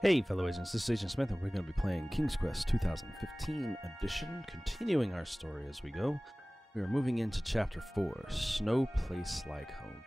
Hey, fellow agents, this is Agent Smith, and we're going to be playing King's Quest 2015 edition, continuing our story as we go. We are moving into Chapter 4, Snow Place Like Home.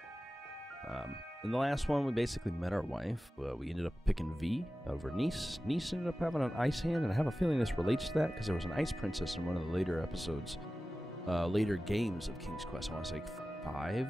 Um, in the last one, we basically met our wife. Uh, we ended up picking Vee over Neese. Neese ended up having an ice hand, and I have a feeling this relates to that because there was an ice princess in one of the later episodes, uh, later games of King's Quest. I want to say five,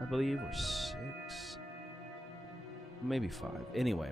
I believe, or six. Maybe five. Anyway,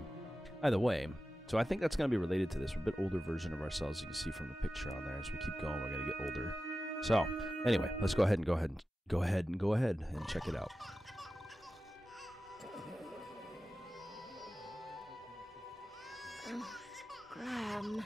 Either way, so I think that's going to be related to this. We're a bit older version of ourselves. You can see from the picture on there. As we keep going, we're going to get older. So, anyway, let's go ahead and go ahead and go ahead and go ahead and check it out. Graham.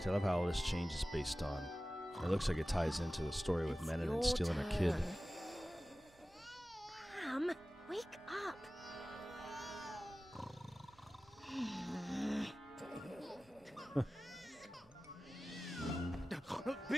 See, I love how all this changes based on. It looks like it ties into the story with It's Menon and stealing her kid.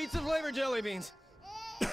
Pizza flavor jelly beans.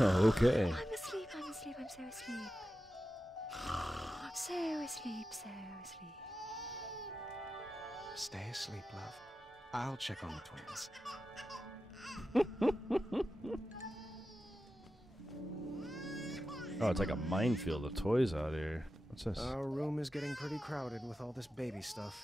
Oh, okay. I'm asleep, I'm asleep, I'm so asleep. So asleep, so asleep. Stay asleep, love. I'll check on the twins. Oh, it's like a minefield of toys out here. What's this? Our room is getting pretty crowded with all this baby stuff.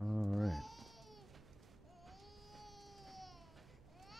All right.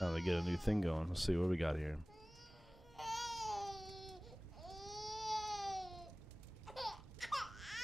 Now they get a new thing going. Let's see what we got here.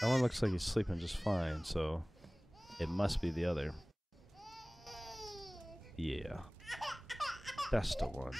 That one looks like he's sleeping just fine, so it must be the other. Yeah. That's the one.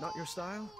Not your style?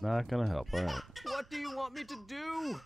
Not gonna help. Alright. What do you want me to do?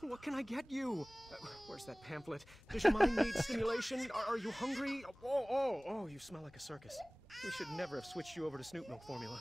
What can I get you? Uh, where's that pamphlet? Does your mind need stimulation? Are, are you hungry? Oh, oh, oh, you smell like a circus. We should never have switched you over to Snoop Milk formula.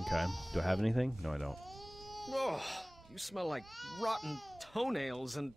Okay. Do I have anything? No, I don't. Oh, you smell like rotten toenails and.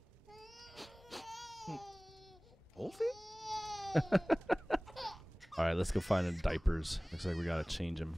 Wolfie? Alright, let's go find the diapers. Looks like we gotta change them.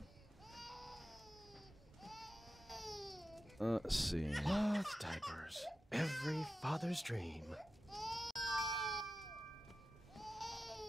Uh, let's see. Cloth diapers. Every father's dream.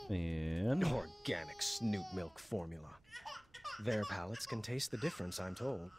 And. Organic snoot Milk formula. Their palates can taste the difference, I'm told.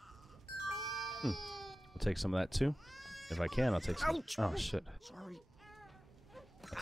Hmm. I'll take some of that too. If I can, I'll take some. Ouch! Oh, shit. Sorry.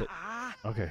Ah! Okay.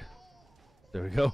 There we go.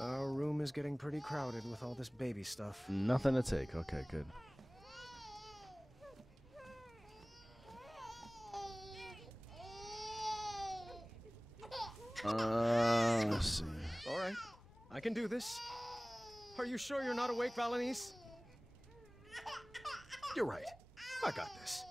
Our room is getting pretty crowded with all this baby stuff. Nothing to take. Okay, good. Uh, let's see. All right, I can do this. Are you sure you're not awake, Valanice? You're right. I got this.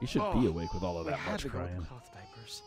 You should Oh, be awake with all of that had much to go to crying. cloth diapers.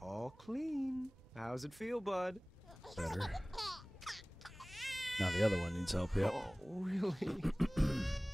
All clean. How's it feel, bud? Better. Now the other one needs help. Yep. Oh, really?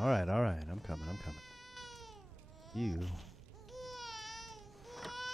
All right, all right. I'm coming. I'm coming. You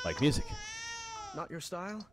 like music? Not your style?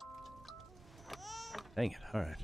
Dang it! All right.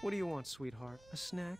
What do you want, sweetheart? A snack?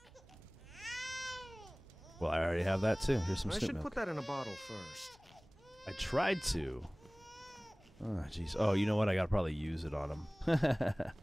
Well, I already have that too. Here's some I Snoop should milk. put that in a bottle first. I tried to. Oh, jeez. Oh, you know what? I gotta probably use it on him. that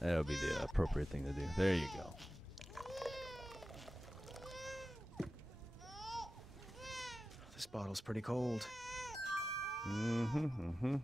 would be the appropriate thing to do. There you go. Bottle's pretty cold. Mm-hmm. Mm-hmm.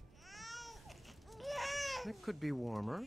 It could be warmer.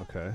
Okay.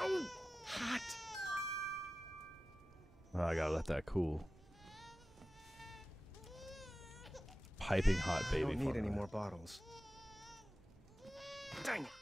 Oh, hot. Oh, I gotta let that cool. Piping hot I baby. don't need any more bottles. Dang it.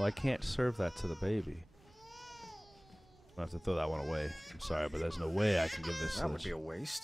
Well, I can't serve that to the baby. I have to throw that one away. I'm sorry, but there's no way I can give this. to That would be a waste.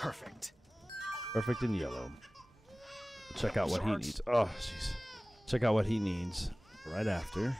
Perfect. Perfect in yellow. Check out what he needs. Oh, jeez. Check out what he needs right after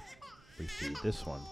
we feed this one.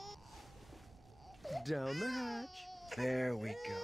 Down the hatch. There we go.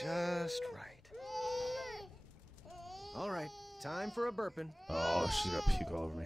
Just right. All right, time for a burping. Oh, she's got puke all over me.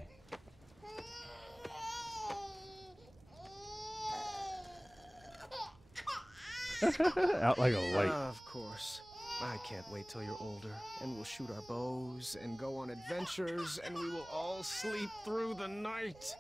Out like a light. Of course. I can't wait till you're older, and we'll shoot our bows and go on adventures, and we will all sleep through the night.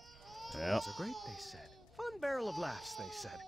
Yep. Twins are great, they said. Fun barrel of laughs, they said.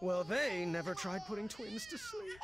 Well, they never tried putting twins to sleep.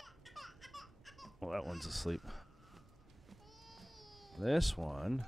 Well, that one's asleep. This one.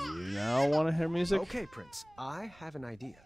You now want to hear music? Okay, Prince, I have an idea.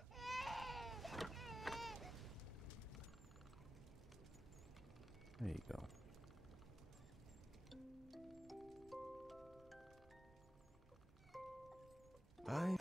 I.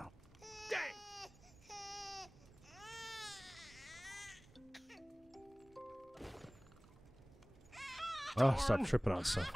Ow. Dang! Oh, ah, stop tripping on stuff.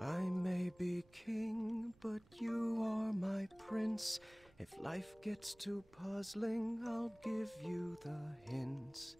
I may be king, but you are my prince. If life gets too puzzling, I'll give you the hints.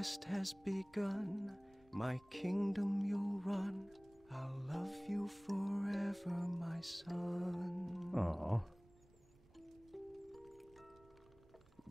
Quest has begun, my kingdom you'll run. I'll love you forever, my son. Oh.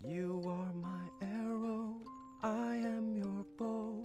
You are my arrow, I am your bow.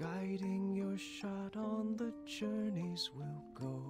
Guiding your shot on the journeys we'll go.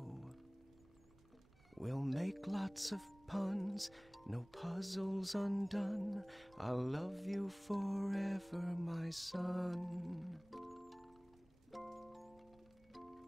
We'll make lots of puns, no puzzles undone. I'll love you forever, my son.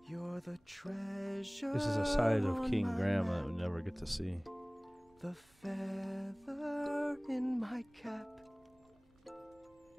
You're the treasure. This is a side of King Graham that we never get to see. The feather in my cap.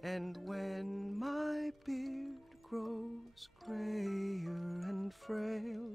And when my beard grows grayer and frail,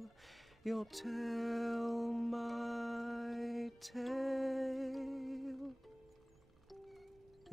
you'll tell my tale.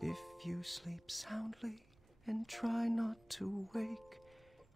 If you sleep soundly and try not to wake,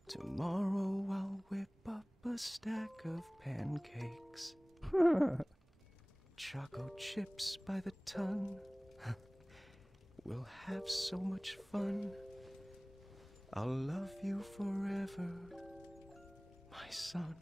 tomorrow I'll whip up a stack of pancakes. Choco chips by the ton. we'll have so much fun. I'll love you forever, my son.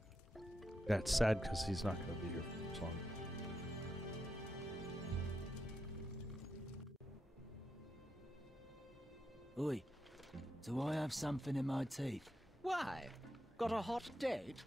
That's sad because he's not going to be here for so long. Oi, do I have something in my teeth? Why? Got a hot date?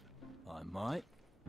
I might.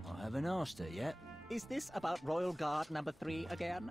I haven't asked her yet. Is this about Royal Guard number three again?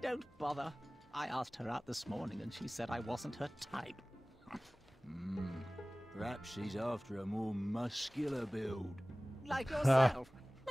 Don't bother. I asked her out this morning and she said I wasn't her type. Hmm, perhaps she's after a more muscular build. Like yourself.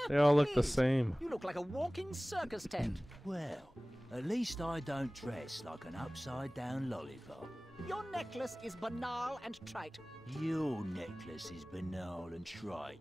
They all look the same. You look like a walking circus tent. Well, at least I don't dress like an upside down lollipop. Your necklace is banal and trite. Your necklace is banal and trite.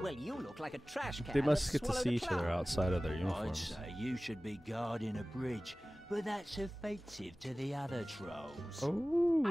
Well, you look like a trash can. They must get to see each other outside of their uniforms. I'd uniforms. say you should be guarding a bridge, but that's offensive to the other trolls. I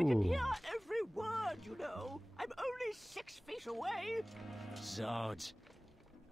can Oh. hear every word, you know. I'm only six feet away. Zods,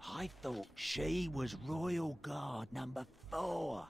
I thought she was Royal Guard number four.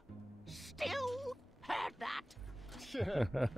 Still heard that.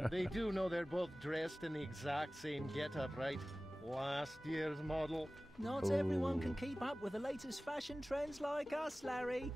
they do know they're both dressed in the exact same getup, right? Last year's model. Not oh. everyone can keep up with the latest fashion trends like us, Larry.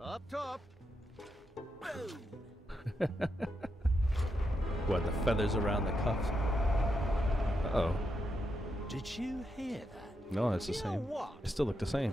Up top. Boom. what, the feathers around the cuffs? Uh oh. Did you hear that? No, it's the same. They still look the same.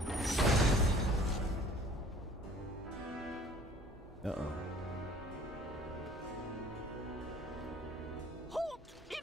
Uh oh.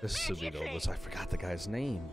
This the immediately! oldest. I forgot the guy's name.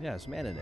Yeah, it's Mananin.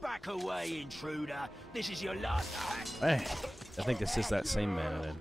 Back away, intruder! This is your last. Hey, I think this is that same Mananin.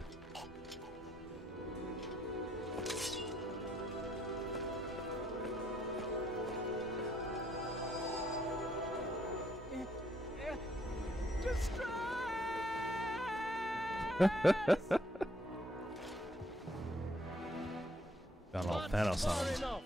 Got all Thanos on Far him. enough.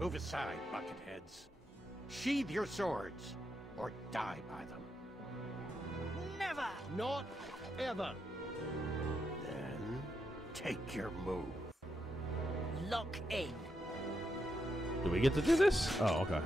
Move aside, bucketheads. Sheathe your swords. or die by them. Never! Not ever. Then Take your move. lock in. Do we get to do this? Oh, okay.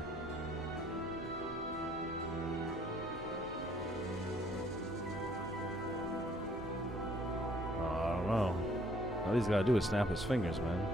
He's got to do is snap his fingers, man.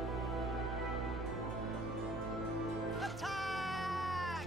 Attack!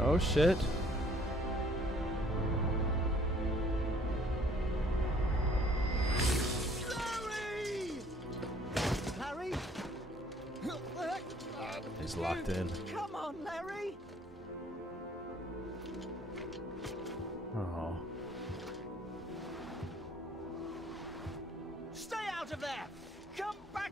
Oh, shit.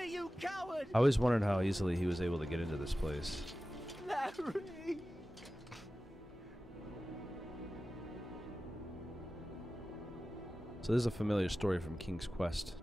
Me, you coward! I always wondered how easily he was able to get into this place. Larry! So this is a familiar story from King's Quest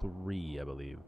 3, I believe.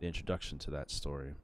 The introduction to that story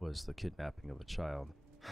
was the kidnapping of a child.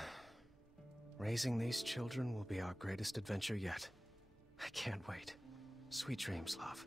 Raising these children will be our greatest adventure yet. I can't wait. Sweet dreams, love.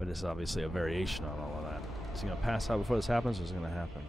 But it's obviously a variation on all of that. Is he gonna pass out before this happens, or is it gonna happen?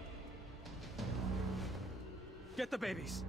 Get the babies!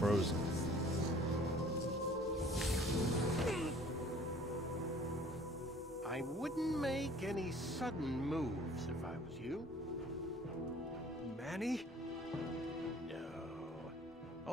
Frozen.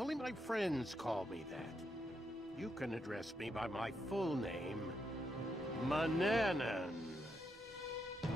Only my friends call me that. You can address me by my full name, Mananan.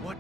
What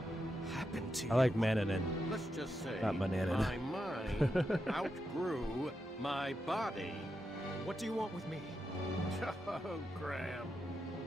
happened to you? I like Mananin. Let's just say Not Mananan. my mind outgrew my body. What do you want with me? Oh, Graham.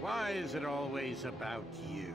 Why is it always about you?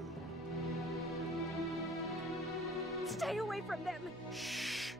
Stay away from them. Shh.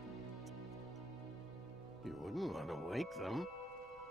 You wouldn't want to wake them.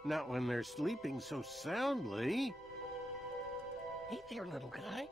Not when they're sleeping so soundly. Hey there, little guy.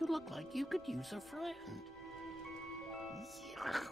You look like you could use a friend. Yuck.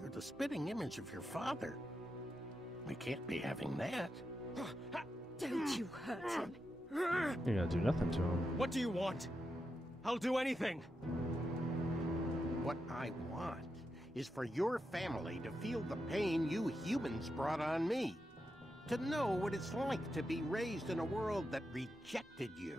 You're the spitting image of your father. We can't be having that. Don't you hurt him. You're gonna do nothing to him. What do you want? I'll do anything. What I want is for your family to feel the pain you humans brought on me. To know what it's like to be raised in a world that rejected you.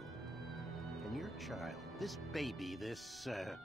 And your child, this baby, this, uh,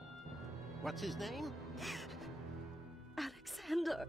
what's his name? Alexander.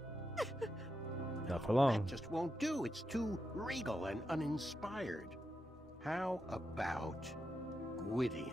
Not for long. That just won't do. It's too regal and uninspired. How about Gwydion?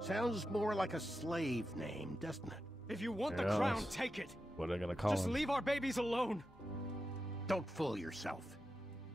Sounds more like a slave name, doesn't it? If you want the Yes. crown, take it. What are they gonna call Just him? leave our babies alone. Don't fool yourself.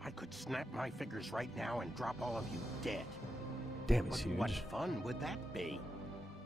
I could snap my fingers right now and drop all of you dead. Damn, he's But what fun would that be?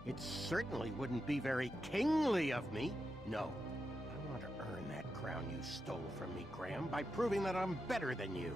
It certainly wouldn't be very kingly of me. No, I want to earn that crown you stole from me, Graham, by proving that I'm better than you.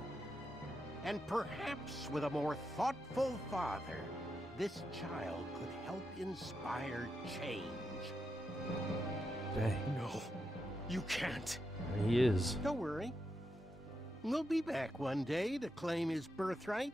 And perhaps with a more thoughtful father, this child could help inspire change. Dang, No, you can't. There he is. Don't worry. We'll be back one day to claim his birthright.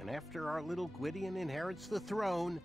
And after our little Gwydion inherits the throne,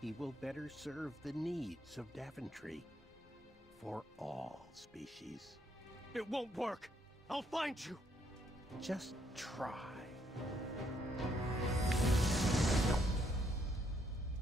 he will better serve the needs of Daventry for all species. It won't work. I'll find you. Just try.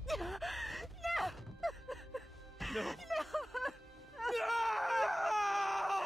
No.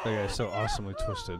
That guy's so awesomely twisted.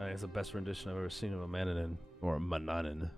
I think it's the best rendition I've ever seen of a Mananin, or Mananin,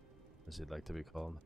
as he'd like to be called.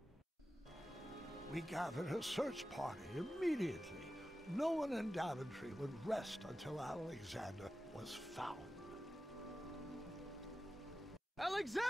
We gathered a search party immediately. No one in Daventry would rest until Alexander was found. Alexander!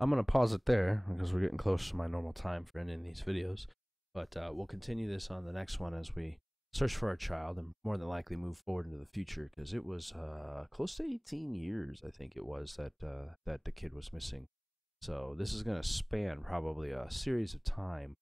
I'm gonna pause it there because we're getting close to my normal time for ending these videos. But uh, we'll continue this on the next one as we search for our child and more than likely move forward into the future because it was uh, close to 18 years, I think it was that uh, that the kid was missing. So this is going to span probably a series of time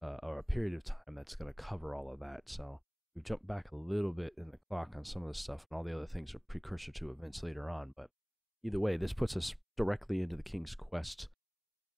uh, or a period of time that's going to cover all of that. So we've jumped back a little bit in the clock on some of the stuff, and all the other things are precursor to events later on. But either way, this puts us directly into the King's Quest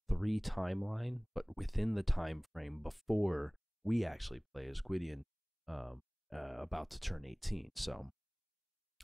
three timeline, but within the time frame before we actually play as Gwydion, um, uh, about to turn 18. So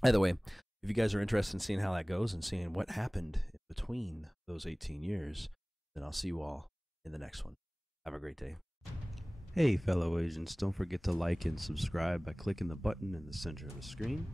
either way, if you guys are interested in seeing how that goes and seeing what happened between those 18 years, then I'll see you all in the next one. Have a great day. Hey, fellow agents, don't forget to like and subscribe by clicking the button in the center of the screen.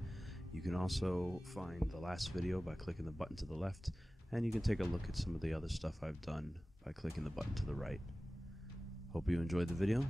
You can also find the last video by clicking the button to the left, and you can take a look at some of the other stuff I've done by clicking the button to the right. Hope you enjoyed the video,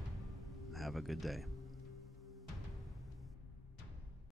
and have a good day.